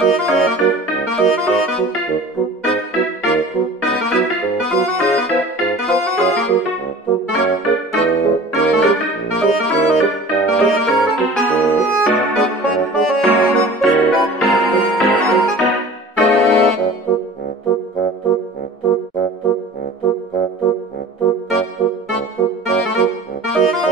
Música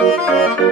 Música